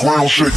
ground shake.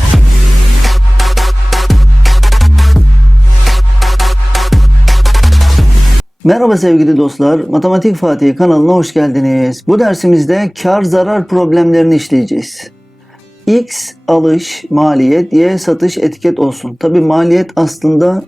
Merhaba sevgili dostlar. Matematik Fatih kanalına hoş geldiniz. Bu dersimizde kar zarar problemlerini işleyeceğiz. X alış, maliyet, Y satış, etiket olsun. Tabi maliyet aslında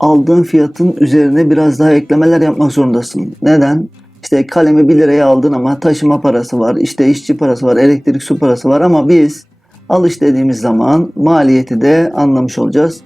aldığın fiyatın üzerine biraz daha eklemeler yapmak zorundasın. Neden? İşte kalemi 1 liraya aldın ama taşıma parası var, işte işçi parası var, elektrik su parası var ama biz alış dediğimiz zaman maliyeti de anlamış olacağız.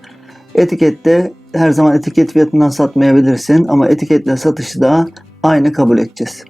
Etikette her zaman etiket fiyatından satmayabilirsin ama etiketle satışı da aynı kabul edeceğiz.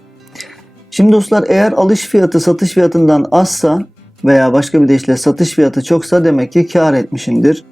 Şimdi dostlar eğer alış fiyatı satış fiyatından azsa veya başka bir deyişle satış fiyatı çoksa demek ki kar etmişindir.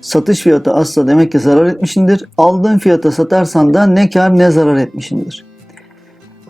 Satış fiyatı azsa demek ki zarar etmişindir. Aldığın fiyata satarsan da ne kar ne zarar etmişindir.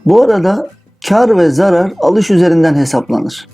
Bu arada kar ve zarar alış üzerinden hesaplanır.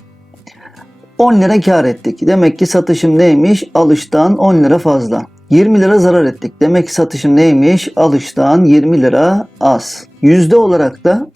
10 lira kar ettik. Demek ki satışım neymiş? Alıştan 10 lira fazla. 20 lira zarar ettik. Demek ki satışım neymiş? Alıştan 20 lira az. Yüzde olarak da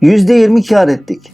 yüzde 20 kar ettik.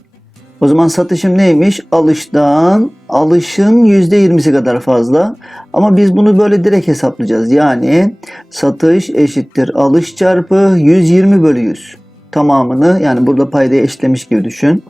O zaman satışım neymiş? Alıştan alışın yüzde 20'si kadar fazla. Ama biz bunu böyle direkt hesaplayacağız. Yani satış eşittir alış çarpı 120 bölü 100. Tamamını yani burada paydayı eşitlemiş gibi düşün.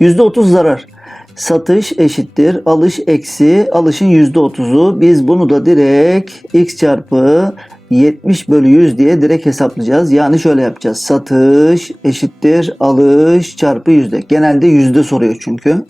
%30 zarar. Satış eşittir alış eksi alışın %30'u. Biz bunu da direkt x çarpı 70 bölü 100 diye direkt hesaplayacağız. Yani şöyle yapacağız. Satış eşittir alış çarpı yüzde. Genelde yüzde soruyor çünkü.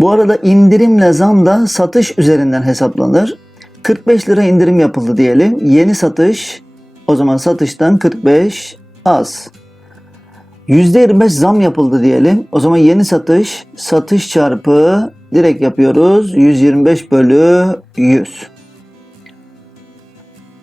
Bu arada indirimle zam da satış üzerinden hesaplanır. 45 lira indirim yapıldı diyelim. Yeni satış o zaman satıştan 45 az. %25 zam yapıldı diyelim. O zaman yeni satış satış çarpı direkt yapıyoruz. 125 bölü 100.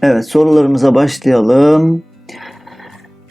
Evet sorularımıza başlayalım.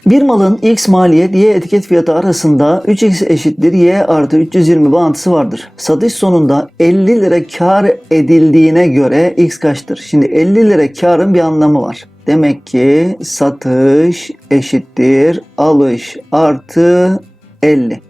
Bir malın x maliyet y etiket fiyatı arasında 3x eşittir y artı 320 bağıntısı vardır. Satış sonunda 50 lira kar edildiğine göre x kaçtır? Şimdi 50 lira karın bir anlamı var. Demek ki satış eşittir alış artı 50.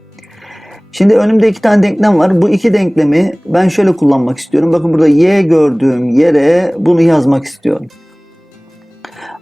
Şimdi önümde iki tane denklem var. Bu iki denklemi ben şöyle kullanmak istiyorum. Bakın burada y gördüğüm yere bunu yazmak istiyorum.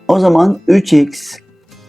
O zaman 3x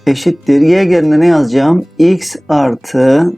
eşittir. Y yerine ne yazacağım? x artı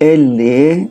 50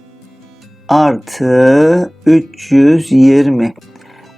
artı 320.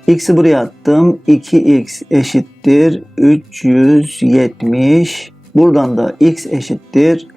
X'i buraya attım. 2x eşittir 370. Buradan da x eşittir.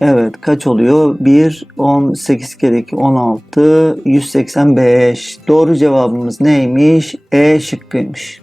Evet kaç oluyor? 1, 18 kere 2, 16, 185. Doğru cevabımız neymiş? E şıkkıymış.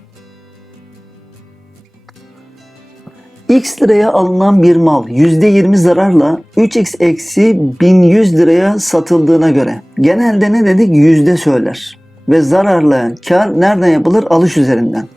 X liraya alınan bir mal %20 zararla 3x eksi 1100 liraya satıldığına göre genelde ne dedik? Yüzde söyler. Ve zararlayan kar nereden yapılır? Alış üzerinden.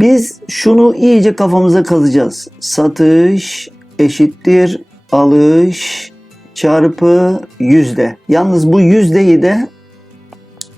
Biz şunu iyice kafamıza kazacağız. Satış eşittir alış çarpı yüzde. Yalnız bu yüzdeyi de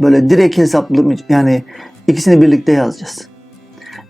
böyle direkt hesaplamış yani ikisini birlikte yazacağız.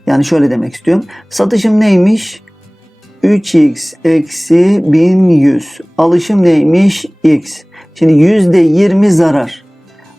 Yani şöyle demek istiyorum. Satışım neymiş? 3x eksi 1100. Alışım neymiş? x. Şimdi %20 zarar.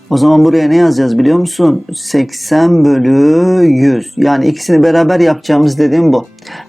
O zaman buraya ne yazacağız biliyor musun? 80 bölü 100. Yani ikisini beraber yapacağımız dediğim bu.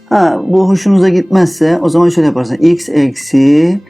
Ha bu hoşunuza gitmezse o zaman şöyle yaparsın. x eksi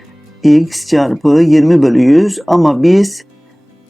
x çarpı 20 bölü 100 ama biz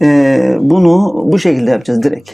e, bunu bu şekilde yapacağız direkt.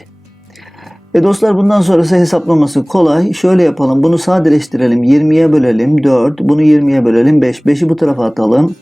E dostlar bundan sonrası hesaplaması kolay. Şöyle yapalım. Bunu sadeleştirelim. 20'ye bölelim 4. Bunu 20'ye bölelim 5. 5'i bu tarafa atalım.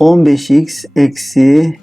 15x eksi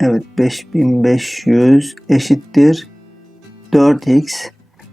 evet 5500 eşittir 4x.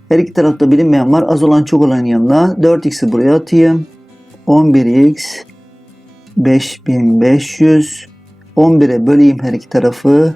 Her iki tarafta bilinmeyen var. Az olan çok olan yanına 4x'i buraya atayım. 11x 5500 11'e böleyim her iki tarafı.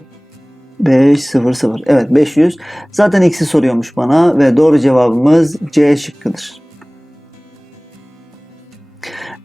5 0 0. Evet 500. Zaten x'i soruyormuş bana ve doğru cevabımız C şıkkıdır.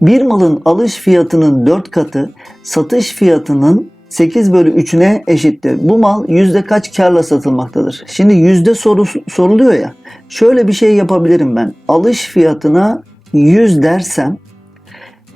Bir malın alış fiyatının 4 katı satış fiyatının 8 bölü 3'üne eşittir. Bu mal yüzde kaç karla satılmaktadır? Şimdi yüzde soru, soruluyor ya. Şöyle bir şey yapabilirim ben. Alış fiyatına 100 dersem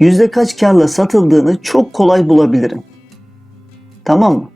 yüzde kaç karla satıldığını çok kolay bulabilirim. Tamam mı?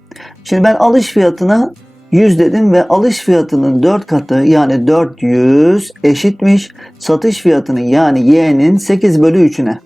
Şimdi ben alış fiyatına 100 dedim ve alış fiyatının 4 katı yani 400 eşitmiş satış fiyatının yani y'nin 8 bölü 3'üne.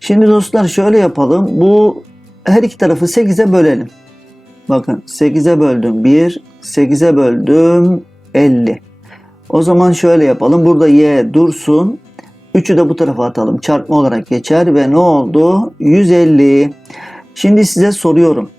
Şimdi dostlar şöyle yapalım. Bu her iki tarafı 8'e bölelim. Bakın 8'e böldüm 1, 8'e böldüm 50. O zaman şöyle yapalım. Burada y dursun. 3'ü de bu tarafa atalım. Çarpma olarak geçer ve ne oldu? 150. Şimdi size soruyorum.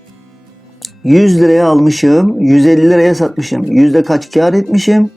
100 liraya almışım, 150 liraya satmışım. Yüzde kaç kar etmişim?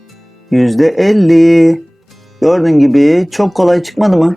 Yüzde 50. Gördüğün gibi çok kolay çıkmadı mı?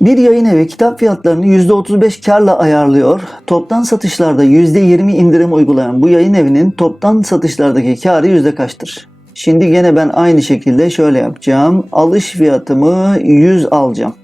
Bir yayın evi kitap fiyatlarını %35 karla ayarlıyor. Toptan satışlarda %20 indirim uygulayan bu yayın evinin toptan satışlardaki karı yüzde kaçtır? Şimdi gene ben aynı şekilde şöyle yapacağım. Alış fiyatımı 100 alacağım.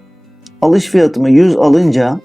Alış fiyatımı 100 alınca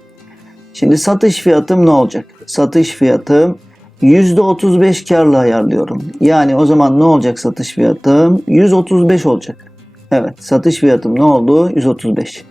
şimdi satış fiyatım ne olacak? Satış fiyatım %35 karla ayarlıyorum. Yani o zaman ne olacak satış fiyatım? 135 olacak. Evet satış fiyatım ne oldu? 135.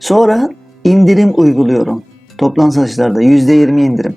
Sonra indirim uyguluyorum. Toplam satışlarda %20 indirim.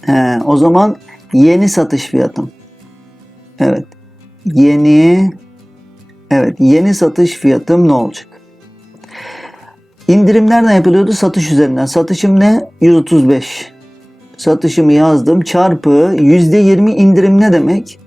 He, o zaman yeni satış fiyatım. Evet. Yeni Evet, yeni satış fiyatım ne olacak? İndirim nereden yapılıyordu? Satış üzerinden. Satışım ne? 135. Satışımı yazdım. Çarpı %20 indirim ne demek?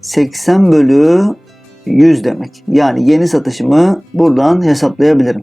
80 bölü 100 demek. Yani yeni satışımı buradan hesaplayabilirim.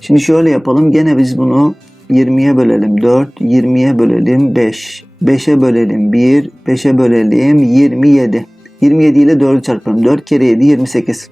Şimdi şöyle yapalım. Gene biz bunu 20'ye bölelim 4, 20'ye bölelim 5, 5'e bölelim 1, 5'e bölelim 27. 27 ile 4'ü çarpalım. 4 kere 7 28.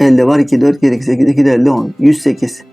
Elde var 2, 4 kere 2, 8, 2 de elde 10. 108.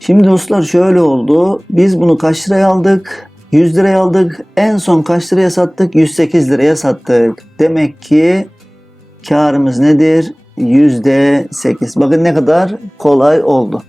Şimdi dostlar şöyle oldu. Biz bunu kaç liraya aldık? 100 liraya aldık. En son kaç liraya sattık? 108 liraya sattık. Demek ki karımız nedir? %8. Bakın ne kadar kolay oldu.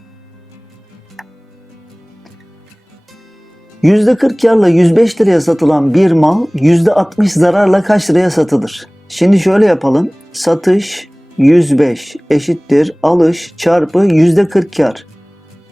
%40 karla 105 liraya satılan bir mal %60 zararla kaç liraya satılır? Şimdi şöyle yapalım. Satış 105 eşittir alış çarpı %40 kar.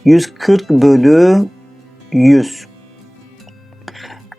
140 bölü 100.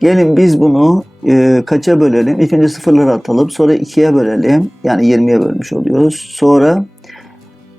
Gelin biz bunu e, kaça bölelim? İlk önce sıfırları atalım. Sonra 2'ye bölelim. Yani 20'ye bölmüş oluyoruz. Sonra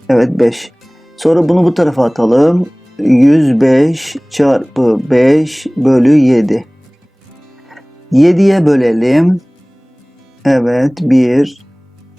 evet 5. Sonra bunu bu tarafa atalım. 105 çarpı 5 bölü 7. 7'ye bölelim. Evet 1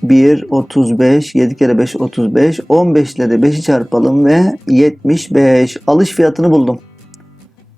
1 35 7 kere 5 35 15 ile de 5'i çarpalım ve 75 alış fiyatını buldum.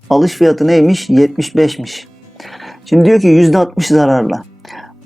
Alış fiyatı neymiş? 75'miş. Şimdi diyor ki %60 zararla.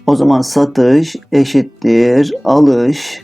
O zaman satış eşittir alış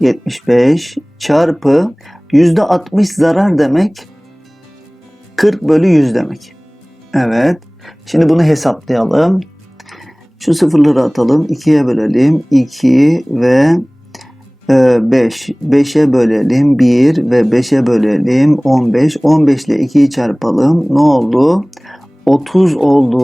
75 çarpı %60 zarar demek 40 bölü 100 demek. Evet. Şimdi bunu hesaplayalım. Şu sıfırları atalım. 2'ye bölelim. 2 ve 5. 5'e bölelim. 1 ve 5'e bölelim. 15. 15 ile 2'yi çarpalım. Ne oldu? 30 oldu.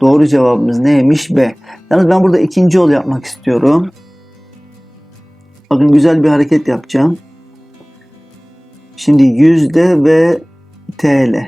Doğru cevabımız neymiş? B. Yalnız ben burada ikinci yol yapmak istiyorum. Bakın güzel bir hareket yapacağım. Şimdi yüzde ve TL.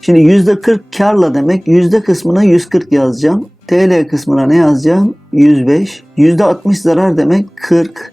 Şimdi yüzde 40 karla demek yüzde kısmına 140 yazacağım. TL kısmına ne yazacağım? 105. Yüzde 60 zarar demek 40.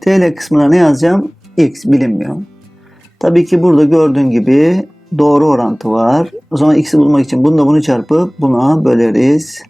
TL kısmına ne yazacağım? X bilinmiyor. Tabii ki burada gördüğün gibi doğru orantı var. O zaman x'i bulmak için bunu da bunu çarpıp buna böleriz.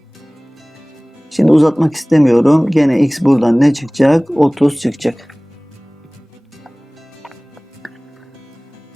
Şimdi uzatmak istemiyorum. Gene x buradan ne çıkacak? 30 çıkacak.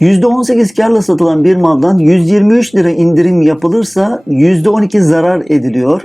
%18 karla satılan bir maldan 123 lira indirim yapılırsa %12 zarar ediliyor.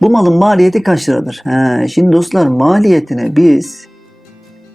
Bu malın maliyeti kaç liradır? He, şimdi dostlar maliyetine biz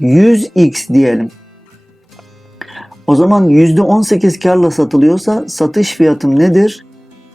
100x diyelim. O zaman %18 karla satılıyorsa satış fiyatım nedir?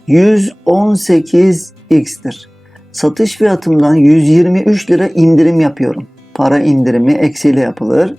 118x'tir. Satış fiyatımdan 123 lira indirim yapıyorum. Para indirimi eksiyle yapılır.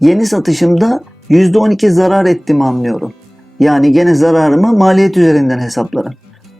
Yeni satışımda %12 zarar ettim anlıyorum. Yani gene zararımı maliyet üzerinden hesaplarım.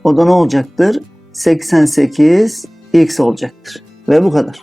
O da ne olacaktır? 88x olacaktır. Ve bu kadar.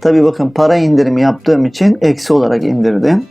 Tabi bakın para indirimi yaptığım için eksi olarak indirdim.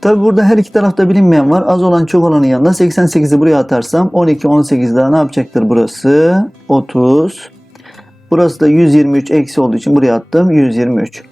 Tabi burada her iki tarafta bilinmeyen var. Az olan çok olanın yanına 88'i buraya atarsam 12, 18 daha ne yapacaktır burası? 30. Burası da 123 eksi olduğu için buraya attım. 123.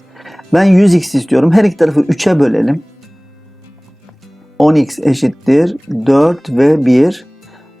Ben 100x istiyorum. Her iki tarafı 3'e bölelim. 10x eşittir 4 ve 1.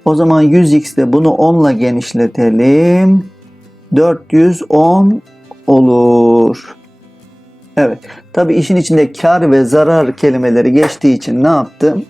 O zaman 100x de bunu 10 ile genişletelim. 410 olur. Evet. Tabi işin içinde kar ve zarar kelimeleri geçtiği için ne yaptım?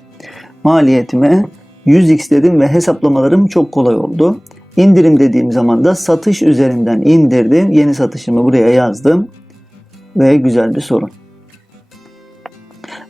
Maliyetime 100x dedim ve hesaplamalarım çok kolay oldu. İndirim dediğim zaman da satış üzerinden indirdim. Yeni satışımı buraya yazdım. Ve güzel bir sorun.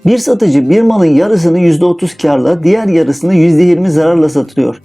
Bir satıcı bir malın yarısını %30 karla, diğer yarısını %20 zararla satılıyor.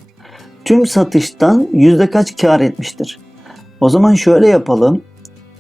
Tüm satıştan yüzde kaç kar etmiştir? O zaman şöyle yapalım.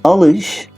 Alış,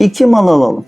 iki mal alalım.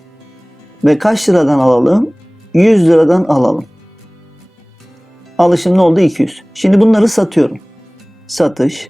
Ve kaç liradan alalım? 100 liradan alalım. Alışım ne oldu? 200. Şimdi bunları satıyorum. Satış.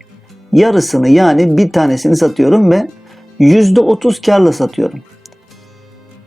Yarısını yani bir tanesini satıyorum ve %30 karla satıyorum.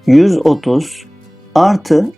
130 artı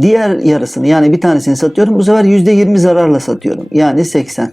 diğer yarısını yani bir tanesini satıyorum. Bu sefer %20 zararla satıyorum. Yani 80.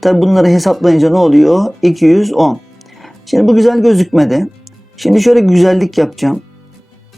Tabi bunları hesaplayınca ne oluyor? 210. Şimdi bu güzel gözükmedi. Şimdi şöyle güzellik yapacağım.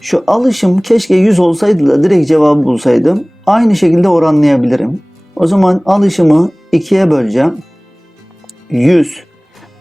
Şu alışım keşke 100 olsaydı da direkt cevabı bulsaydım. Aynı şekilde oranlayabilirim. O zaman alışımı 2'ye böleceğim. 100.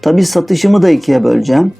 Tabi satışımı da 2'ye böleceğim.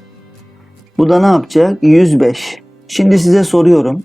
Bu da ne yapacak? 105. Şimdi size soruyorum.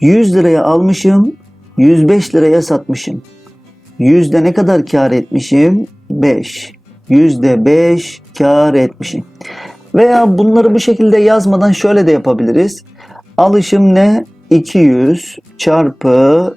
100 liraya almışım, 105 liraya satmışım. Yüzde ne kadar kar etmişim? 5. Yüzde 5 kar etmişim. Veya bunları bu şekilde yazmadan şöyle de yapabiliriz. Alışım ne? 200 çarpı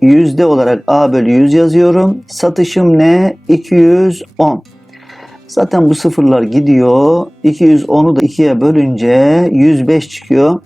yüzde olarak A bölü 100 yazıyorum. Satışım ne? 210. Zaten bu sıfırlar gidiyor. 210'u da 2'ye bölünce 105 çıkıyor.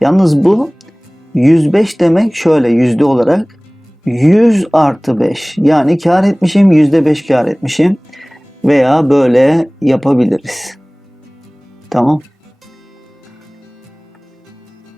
Yalnız bu 105 demek şöyle yüzde olarak 100 artı 5. Yani kar etmişim yüzde 5 kar etmişim. Veya böyle yapabiliriz. Tamam.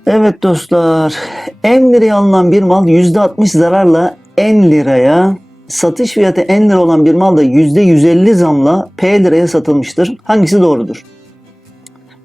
Evet dostlar. En liraya alınan bir mal %60 zararla en liraya satış fiyatı en lira olan bir mal da %150 zamla P liraya satılmıştır. Hangisi doğrudur?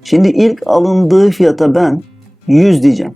Şimdi ilk alındığı fiyata ben 100 diyeceğim.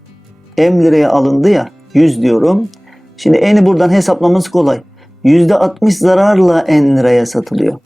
M liraya alındı ya 100 diyorum. Şimdi N'i buradan hesaplaması kolay. %60 zararla N liraya satılıyor.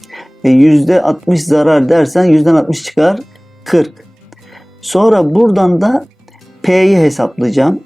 Ve %60 zarar dersen yüzden 60 çıkar 40. Sonra buradan da P'yi hesaplayacağım.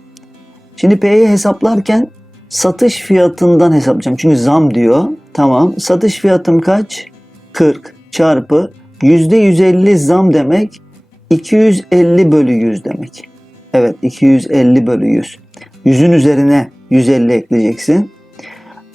Şimdi P'yi hesaplarken satış fiyatından hesaplayacağım. Çünkü zam diyor. Tamam. Satış fiyatım kaç? 40 çarpı %150 zam demek 250 bölü 100 demek. Evet 250 bölü 100. 100'ün üzerine 150 ekleyeceksin.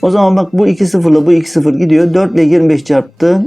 O zaman bak bu 2 sıfırla bu 2 sıfır gidiyor. 4 ile 25 çarptı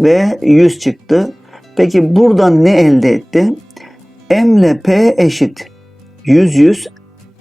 ve 100 çıktı. Peki buradan ne elde etti? M ile P eşit. 100 100.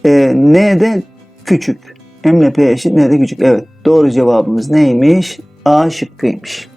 E, N de küçük. M ile P eşit N de küçük. Evet doğru cevabımız neymiş? A şıkkıymış.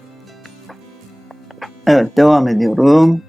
Evet devam ediyorum.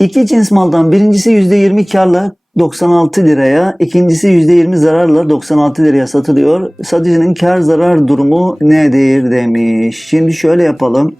İki cins maldan birincisi %20 karla 96 liraya, ikincisi %20 zararla 96 liraya satılıyor. Satıcının kar zarar durumu nedir demiş. Şimdi şöyle yapalım.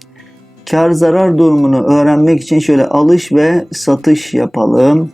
Kar zarar durumunu öğrenmek için şöyle alış ve satış yapalım.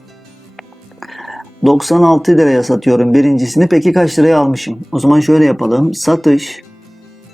96 liraya satıyorum birincisini. Peki kaç liraya almışım? O zaman şöyle yapalım. Satış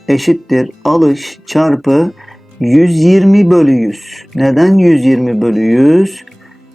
eşittir alış çarpı 120 bölü 100. Neden 120 bölü 100?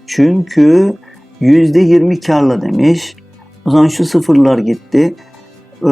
Çünkü %20 karla demiş. O zaman şu sıfırlar gitti. Ee,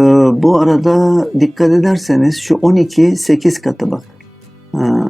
bu arada dikkat ederseniz şu 12 8 katı bak. Ha.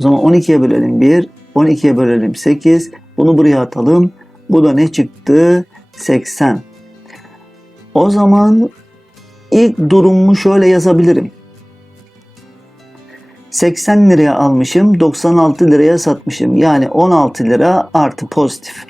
O zaman 12'ye bölelim 1. 12'ye bölelim 8. Bunu buraya atalım. Bu da ne çıktı? 80. O zaman ilk durumumu şöyle yazabilirim. 80 liraya almışım, 96 liraya satmışım. Yani 16 lira artı pozitif.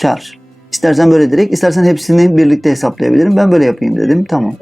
Kar. İstersen böyle direkt, istersen hepsini birlikte hesaplayabilirim. Ben böyle yapayım dedim. Tamam.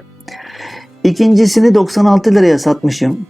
İkincisini 96 liraya satmışım.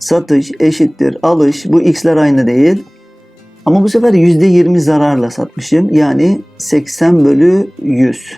Satış eşittir alış. Bu x'ler aynı değil. Ama bu sefer %20 zararla satmışım. Yani 80 bölü 100.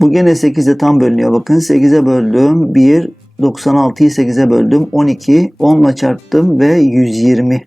Bu gene 8'e tam bölünüyor. Bakın 8'e böldüm. 1, 96'yı 8'e böldüm. 12, 10 ile çarptım ve 120.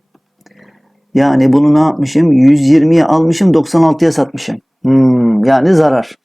Yani bunu ne yapmışım? 120'ye almışım 96'ya satmışım. Hmm, yani zarar.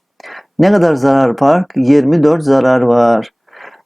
Ne kadar zarar var? 24 zarar var.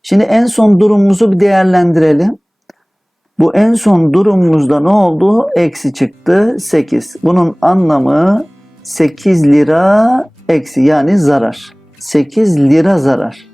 Şimdi en son durumumuzu bir değerlendirelim. Bu en son durumumuzda ne oldu? Eksi çıktı 8. Bunun anlamı 8 lira eksi yani zarar. 8 lira zarar.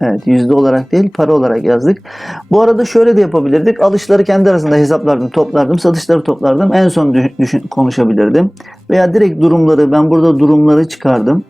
Evet yüzde olarak değil para olarak yazdık. Bu arada şöyle de yapabilirdik. Alışları kendi arasında hesaplardım, toplardım. Satışları toplardım. En son düşün, konuşabilirdim. Veya direkt durumları ben burada durumları çıkardım.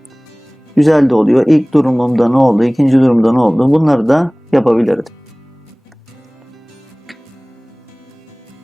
Güzel de oluyor. İlk durumumda ne oldu? ikinci durumda ne oldu? Bunları da yapabilirdim.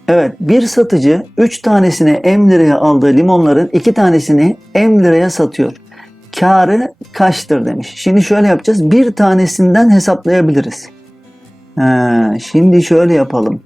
Evet bir satıcı 3 tanesini M liraya aldığı limonların 2 tanesini M liraya satıyor. Karı kaçtır demiş. Şimdi şöyle yapacağız. Bir tanesinden hesaplayabiliriz. Ha, şimdi şöyle yapalım.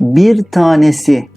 Bir tanesi.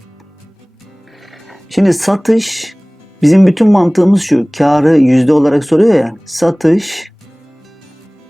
Şimdi satış bizim bütün mantığımız şu. Karı yüzde olarak soruyor ya. Satış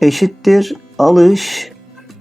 eşittir alış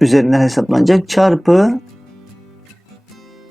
üzerinden hesaplanacak çarpı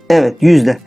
Evet yüzde.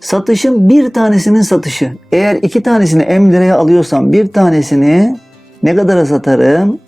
Satışın bir tanesinin satışı. Eğer iki tanesini M liraya alıyorsam bir tanesini ne kadara satarım?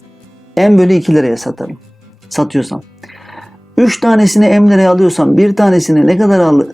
M bölü 2 liraya satarım. Satıyorsam. Üç tanesini M liraya alıyorsam bir tanesini ne kadar al-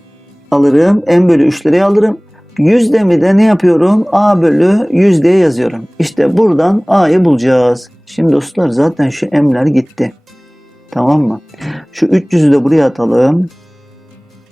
alırım? M bölü 3 liraya alırım. Yüzdemi de ne yapıyorum? A bölü yüzdeye yazıyorum. İşte buradan A'yı bulacağız. Şimdi dostlar zaten şu M'ler gitti. Tamam mı? Şu 300'ü de buraya atalım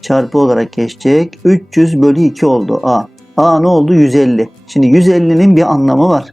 çarpı olarak geçecek. 300 bölü 2 oldu A. A ne oldu? 150. Şimdi 150'nin bir anlamı var.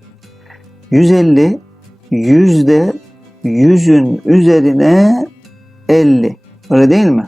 150 yüzde yüzün üzerine 50. Öyle değil mi?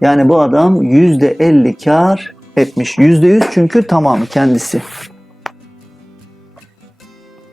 Yani bu adam yüzde 50 kar etmiş. Yüzde 100 çünkü tamamı kendisi.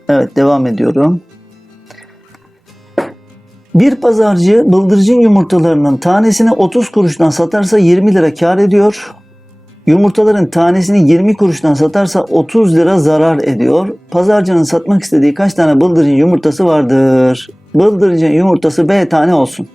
Evet devam ediyorum. Bir pazarcı bıldırcın yumurtalarının tanesini 30 kuruştan satarsa 20 lira kar ediyor. Yumurtaların tanesini 20 kuruştan satarsa 30 lira zarar ediyor. Pazarcının satmak istediği kaç tane bıldırcın yumurtası vardır? Bıldırcın yumurtası B tane olsun.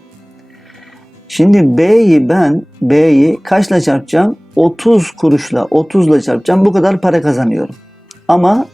Şimdi B'yi ben B'yi kaçla çarpacağım? 30 kuruşla 30 ile çarpacağım. Bu kadar para kazanıyorum. Ama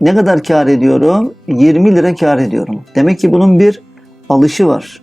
ne kadar kar ediyorum? 20 lira kar ediyorum. Demek ki bunun bir alışı var.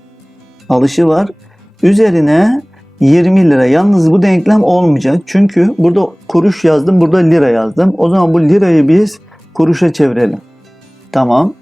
Alışı var. Üzerine 20 lira. Yalnız bu denklem olmayacak. Çünkü burada kuruş yazdım, burada lira yazdım. O zaman bu lirayı biz kuruşa çevirelim. Tamam.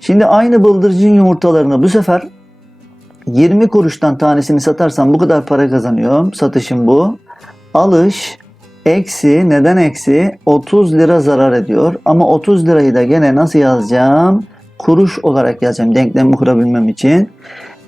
Şimdi aynı bıldırcın yumurtalarını bu sefer 20 kuruştan tanesini satarsam bu kadar para kazanıyorum. Satışım bu. Alış eksi neden eksi 30 lira zarar ediyor. Ama 30 lirayı da gene nasıl yazacağım? Kuruş olarak yazacağım denklemi kurabilmem için.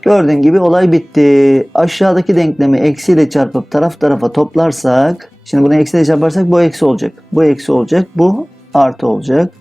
Gördüğün gibi olay bitti. Aşağıdaki denklemi eksiyle çarpıp taraf tarafa toplarsak şimdi bunu eksiyle çarparsak bu eksi olacak. Bu eksi olacak. Bu artı olacak.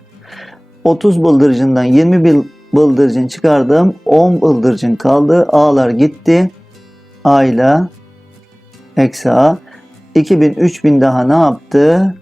30 bıldırcından 20 bil bıldırcın çıkardım. 10 bıldırcın kaldı. A'lar gitti. A ile eksi A. 2000 3000 daha ne yaptı?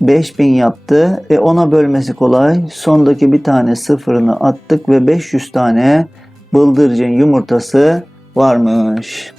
5000 yaptı. E ona bölmesi kolay. Sondaki bir tane sıfırını attık ve 500 tane bıldırcın yumurtası varmış.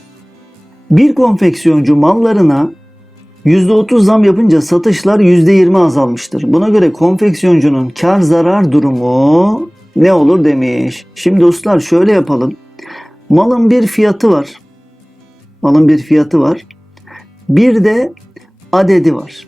Bir konfeksiyoncu mallarına %30 zam yapınca satışlar %20 azalmıştır. Buna göre konfeksiyoncunun kar zarar durumu ne olur demiş. Şimdi dostlar şöyle yapalım. Malın bir fiyatı var. Malın bir fiyatı var. Bir de adedi var.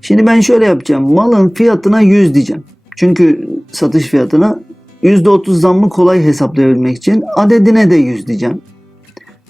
Şimdi ben şöyle yapacağım. Malın fiyatına 100 diyeceğim. Çünkü satış fiyatına %30 zammı kolay hesaplayabilmek için adedine de 100 diyeceğim.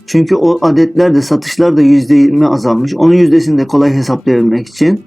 Çünkü o adetler de satışlar da %20 azalmış. Onun yüzdesini de kolay hesaplayabilmek için.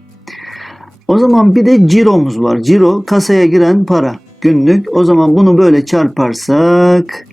O zaman bir de ciromuz var. Ciro kasaya giren para günlük. O zaman bunu böyle çarparsak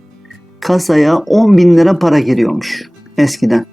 kasaya 10 bin lira para giriyormuş eskiden.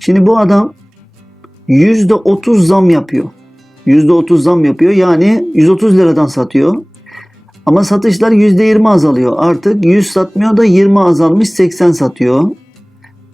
Şimdi bu adam %30 zam yapıyor. %30 zam yapıyor. Yani 130 liradan satıyor. Ama satışlar %20 azalıyor. Artık 100 satmıyor da 20 azalmış 80 satıyor.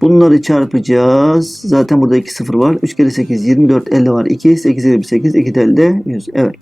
Bunları çarpacağız. Zaten burada 2 sıfır var. 3 kere 8 24 50 var. 2 8 28 2 de elde 100. Evet.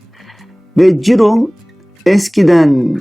Ve cirom eskiden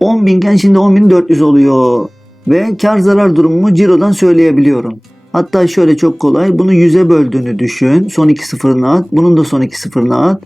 10 binken şimdi 10.400 oluyor. Ve kar zarar durumumu cirodan söyleyebiliyorum. Hatta şöyle çok kolay. Bunu 100'e böldüğünü düşün. Son iki sıfırını at. Bunun da son iki sıfırını at.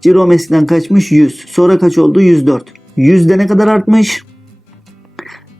Cirom eskiden kaçmış? 100. Sonra kaç oldu? 104. 100'de ne kadar artmış?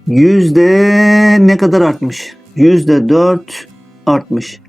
Yüzde ne kadar artmış? Yüzde 4 artmış.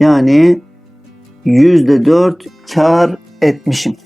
Yani yüzde 4 kar etmişim.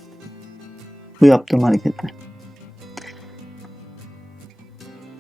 Bu yaptığım hareketle.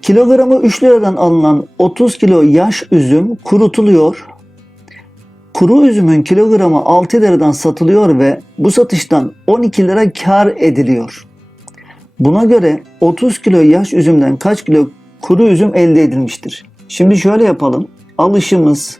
Kilogramı 3 liradan alınan 30 kilo yaş üzüm kurutuluyor. Kuru üzümün kilogramı 6 liradan satılıyor ve bu satıştan 12 lira kar ediliyor. Buna göre 30 kilo yaş üzümden kaç kilo kuru üzüm elde edilmiştir? Şimdi şöyle yapalım. Alışımız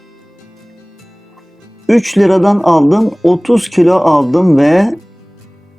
3 liradan aldım, 30 kilo aldım ve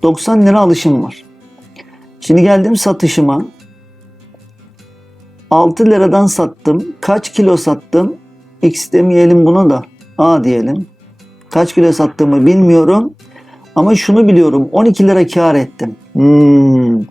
90 lira alışım var. Şimdi geldim satışıma. 6 liradan sattım. Kaç kilo sattım? X demeyelim buna da. A diyelim. Kaç kilo sattığımı bilmiyorum. Ama şunu biliyorum. 12 lira kar ettim. Hmm.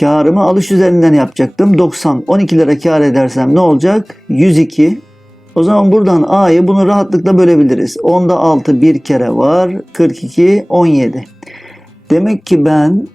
Karımı alış üzerinden yapacaktım. 90. 12 lira kar edersem ne olacak? 102. O zaman buradan A'yı bunu rahatlıkla bölebiliriz. 10'da 6 bir kere var. 42, 17. Demek ki ben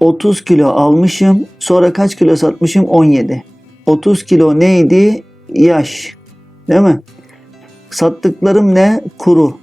30 kilo almışım. Sonra kaç kilo satmışım? 17. 30 kilo neydi? Yaş. Değil mi? Sattıklarım ne? Kuru.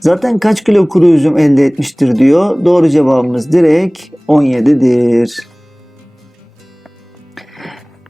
Zaten kaç kilo kuru üzüm elde etmiştir diyor. Doğru cevabımız direkt 17'dir.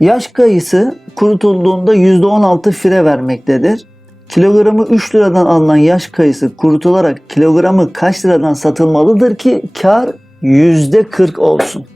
Yaş kayısı kurutulduğunda %16 fire vermektedir. Kilogramı 3 liradan alınan yaş kayısı kurutularak kilogramı kaç liradan satılmalıdır ki kar %40 olsun?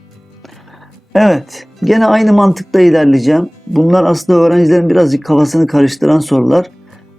Evet, gene aynı mantıkta ilerleyeceğim. Bunlar aslında öğrencilerin birazcık kafasını karıştıran sorular.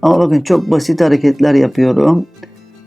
Ama bakın çok basit hareketler yapıyorum.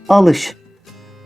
Alış.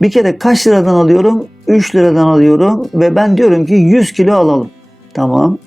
Bir kere kaç liradan alıyorum? 3 liradan alıyorum ve ben diyorum ki 100 kilo alalım. Tamam.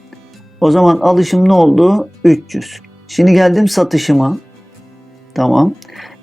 O zaman alışım ne oldu? 300. Şimdi geldim satışıma. Tamam.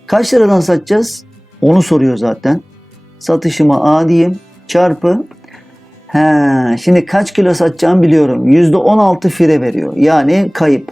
Kaç liradan satacağız? Onu soruyor zaten. Satışıma A diyeyim. Çarpı. He, şimdi kaç kilo satacağımı biliyorum. %16 fire veriyor. Yani kayıp.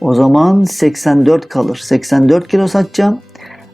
O zaman 84 kalır. 84 kilo satacağım.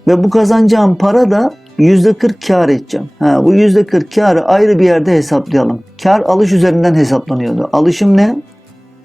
Ve bu kazanacağım para da %40 kar edeceğim. Ha, bu %40 karı ayrı bir yerde hesaplayalım. Kar alış üzerinden hesaplanıyordu. Alışım ne?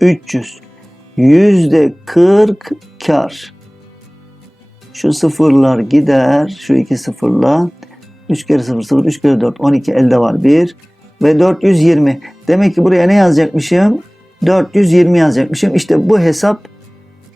300. %40 kar. Şu sıfırlar gider. Şu iki sıfırla. 3 kere 0 0 3 kere 4 12 elde var 1 ve 420. Demek ki buraya ne yazacakmışım? 420 yazacakmışım. İşte bu hesap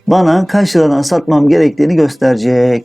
bana kaç liradan satmam gerektiğini gösterecek.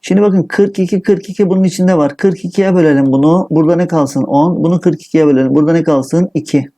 Şimdi bakın 42 42 bunun içinde var. 42'ye bölelim bunu. Burada ne kalsın? 10. Bunu 42'ye bölelim. Burada ne kalsın? 2.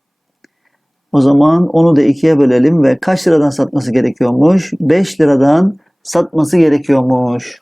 O zaman onu da 2'ye bölelim ve kaç liradan satması gerekiyormuş? 5 liradan satması gerekiyormuş.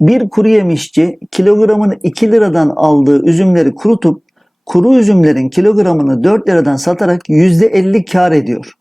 Bir kuru yemişçi kilogramını 2 liradan aldığı üzümleri kurutup kuru üzümlerin kilogramını 4 liradan satarak %50 kar ediyor.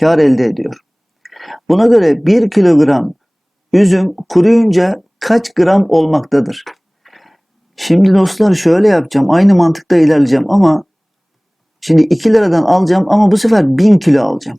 Kar elde ediyor. Buna göre 1 kilogram üzüm kuruyunca kaç gram olmaktadır? Şimdi dostlar şöyle yapacağım. Aynı mantıkta ilerleyeceğim ama şimdi 2 liradan alacağım ama bu sefer 1000 kilo alacağım.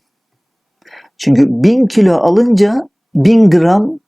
Çünkü 1000 kilo alınca 1000 gram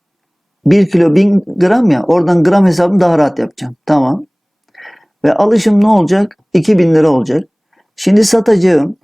1 kilo 1000 gram ya oradan gram hesabını daha rahat yapacağım. Tamam. Ve alışım ne olacak? 2000 lira olacak. Şimdi satacağım.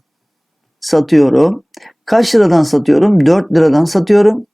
Satıyorum. Kaç liradan satıyorum? 4 liradan satıyorum.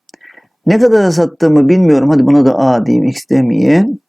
Ne kadar sattığımı bilmiyorum. Hadi buna da A diyeyim. X demeyeyim.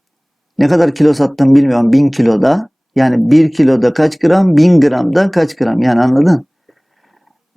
Ne kadar kilo sattım bilmiyorum. 1000 kiloda. Yani 1 kiloda kaç gram? 1000 gramda kaç gram? Yani anladın?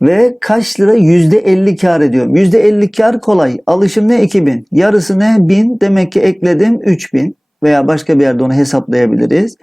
Ve kaç lira? %50 kar ediyorum. %50 kar kolay. Alışım ne? 2000. Yarısı ne? 1000. Demek ki ekledim 3000. Veya başka bir yerde onu hesaplayabiliriz.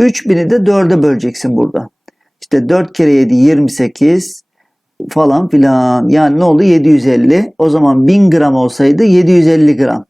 3000'i de 4'e böleceksin burada. İşte 4 kere 7 28 falan filan. Yani ne oldu? 750. O zaman 1000 gram olsaydı 750 gram.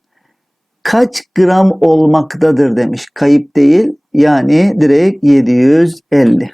Kaç gram olmaktadır demiş. Kayıp değil. Yani direkt 750.